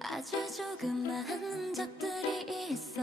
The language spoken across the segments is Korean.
아주 조그만 흔적들이 있어.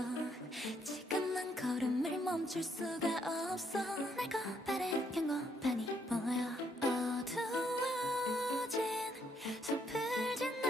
지금 난 걸음을 멈출 수가 없어. 날 고바른 경고판이 보여. 어두워진 숲을 지나.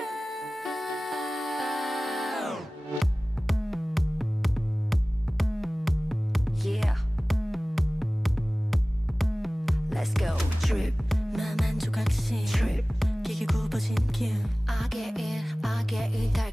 Yeah. Let's go. Trip, 맘한 조각씩 trip. 길게 굽어진 기운 I get in, I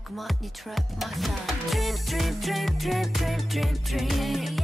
in. 달콤한 이 trap massage. Drip drip drip drip drip drip drip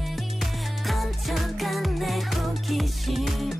번쩍한 내 호기심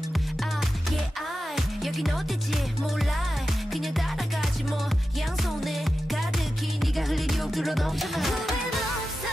아, yeah, I. 여긴 어디지 몰라. 그냥 따라가지 뭐. 양손에 가득히 네가 흘린 욕들로 넘쳐나. 후회는 없어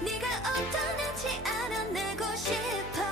네가 어떠는지 알아내고 싶어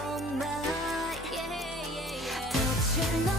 Oh my 덫을 놓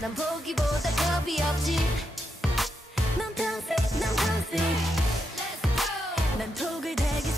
난 toxic.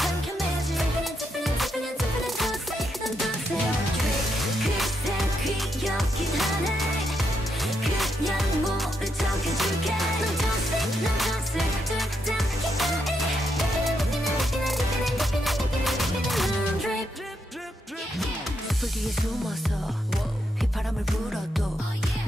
아, 숨어서 휘파람을 불어도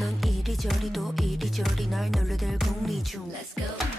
넌 이리저리도 이리저리 날 놀려댈 궁리 중.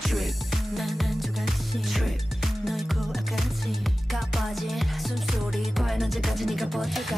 Trip, 난한 조각씩 trip. 너의 코앞까지 가빠진 숨소리 과연 언제까지 네가 버틸까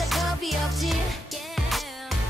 보기보다 겁이 없지?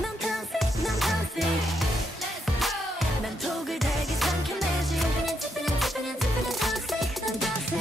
넌 toxic 넌 toxic. 난 톡을 되게 삼켜내지. 찝히는 찝히는 찝히는 찝히는 toxic 넌 toxic.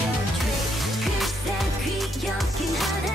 그새 귀엽긴 하네.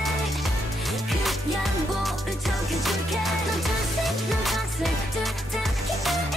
그냥 모른 척 해줄게. 넌 toxic 넌 toxic. 둘다 기꺼이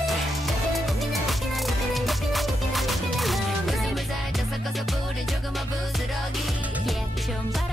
웃음을 살짝 섞어서 부린 조그만 부스러기 Yeah 좀봐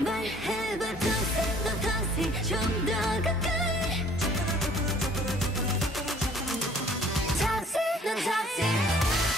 말해봐 toxic 너 toxic 좀더 가까이. toxic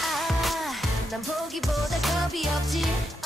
아, 난 보기보다 겁이 없지